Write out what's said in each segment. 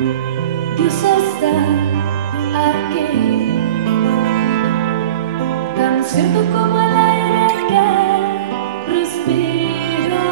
Dios está aquí, tan cierto como el aire que respiro,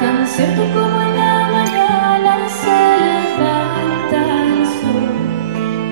tan cierto como la mañana se el sol,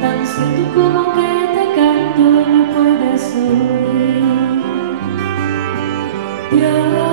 tan cierto como que te canto no puedes. Dios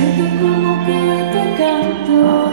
cierto como que te canto